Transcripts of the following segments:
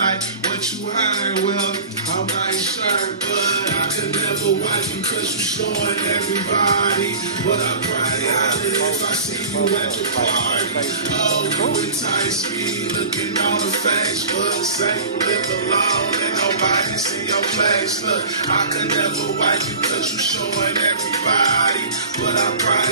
like what you heard. Well, I'm not sure, but I could never watch you cause you showing everybody. But I probably holler if I see you at the party. Oh, you entice me looking on the Facebook. Say you live alone and nobody see your face. Look, I could never watch you cause you showing everybody. But I probably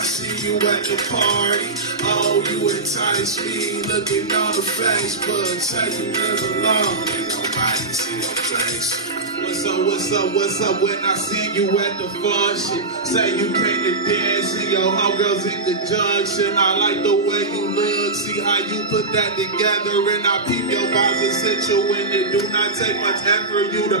you at the party. Oh, you entice me looking on the Facebook. Say you live alone and nobody see your face. What's up, what's up, what's up when I see you at the function? Say you came to dance and your homegirls in conjunction. I like the way you look, see how you put that together. And I peep your vibes essential when it do not take much effort. You the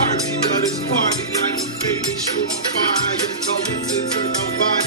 heartbeat of this party like a faded shoe on fire. No listen to nobody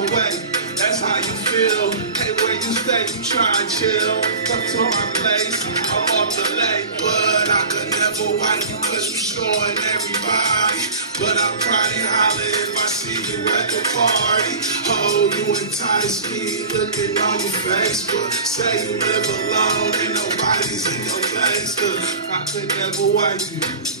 you try and chill. Come to my place, I'm off the lake, but I could never wipe you cause you showing everybody. But I probably holler if I see you at the party. Oh, you entice me looking on your Facebook. Say you live alone and nobody's in your place. Cause I could never wipe you.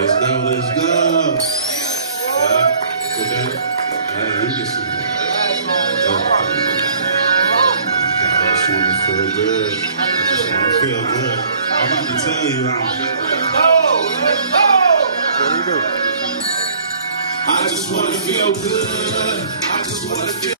Let's go, let's go. Yeah, that. Man, we just. I just want to feel good. Want to feel good. I'm about to tell you, I'm. What do you do? I just wanna feel good. I just wanna feel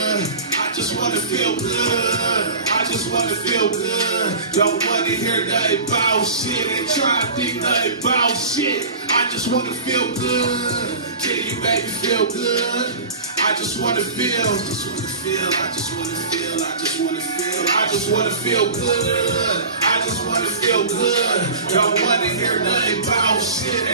good. I just wanna feel good. I just wanna feel good. Don't wanna hear nothing about shit and try to think nothing about shit. I just wanna feel good. Can you make me feel good. I just wanna feel, just wanna feel, I just wanna feel, I just wanna feel, I just wanna feel good. I just wanna feel good. Don't wanna hear nothing about shit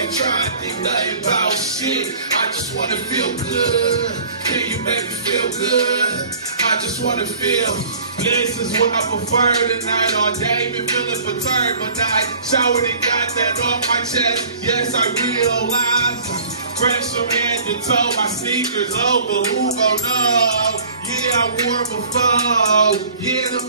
and try to think nothing about shit. I just wanna feel good. Can you make me feel good? I just wanna feel. This is what I prefer tonight. All day been feeling perturbed, but I showered and got that off my chest. Yes, I realize. Fresh from head to toe, my sneakers over. Who gon' know? Yeah, I wore before. Yeah, them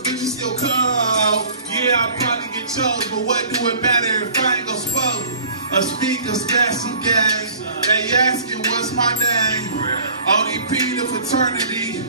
bitches still come. Yeah, I probably get chose, but what do it matter if I ain't gon' spoke? A speaker smash some gangs. They asking what's my name. Only P the fraternity.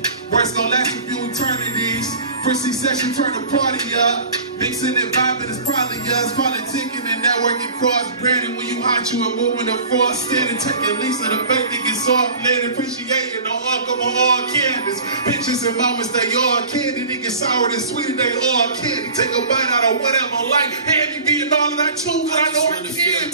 Works gon' last a few eternities. First session turn the party up. Mixing and vibing is probably us. Politicking and networking cross branding when you hot, you are moving the frost. Standing, taking lease of the fake niggas soft. Let appreciating the all come on all canvas. Pictures and moments, they all candy. Niggas sour and sweet, they all candy. Take a bite out of whatever life. Hand me being all of that too, but I know I can.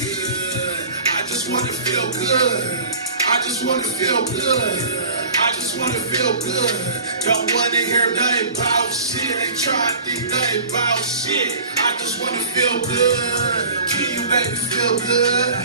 I just wanna feel good. I just wanna feel good. I just wanna feel good. Don't wanna hear nothing about shit. Ain't try to think nothing about shit. I just wanna feel good. Can you make me feel good?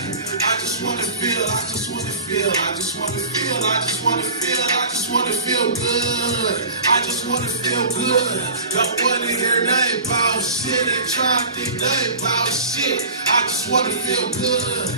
I just wanna feel, I just wanna feel, I just wanna feel, I just wanna feel, I just wanna feel good. I just wanna feel good. Don't wanna hear nothing about shit. Ain't try to think nothing about shit. I just wanna feel good.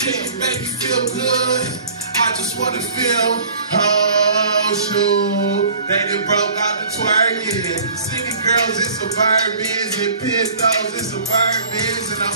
Can you make me feel good? I just wanna feel, oh shoot, they done broke out the twerking. City girls in suburbans and pistols in suburbans in the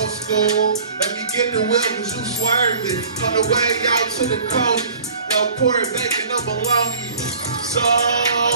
old school. Let me get the wheel cause you swerving. On the way out to the coast, no pork, bacon, no bologna. So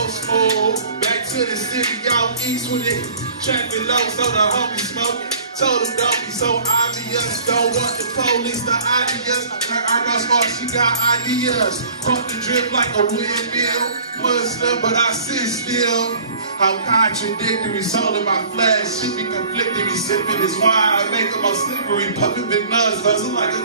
smooth. Back to the city out east with it. Traffic low, so the homies smoking. Told them don't be so obvious. Don't want the police to obvious. Her eyebrows smart, she got ideas. Pump the drip like a windmill. Muslim, but I sit still. I'm contradictory, soul in my flesh. She be conflicting sipping this wine. I make them all slippery. Puffing big nuts, buzzing like a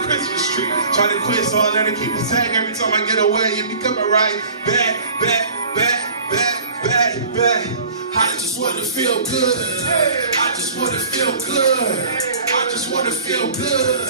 Christmas tree. Try to quit, so I let her keep the tag every time I get away. You be coming right back, back, back, wanna feel good. I just wanna feel good. I just wanna feel good.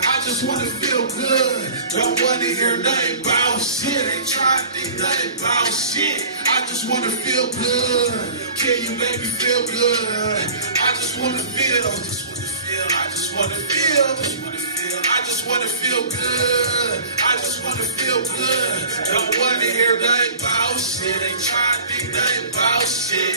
I just wanna feel good. Don't wanna hear nothing about shit. Ain't trying to think nothing about shit. I just wanna feel good. Can you make me feel good? I just wanna feel. I Just wanna feel. I just wanna feel. I just wanna feel good. I just wanna feel good. Don't wanna hear nothing about shit. Ain't trying to think nothing about shit.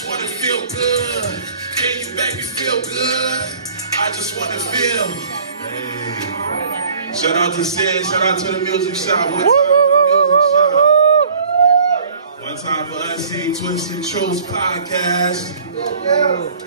I just wanna feel good. Can you make me feel good? I just wanna feel. Hey. Shout out to Sid. Shout out to the music shop. One time music shop. One time for Twisted Truths podcast.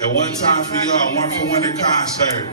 And one time for y'all. One for winter concert.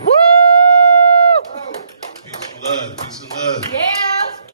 Peace and love. Peace and love. Yeah.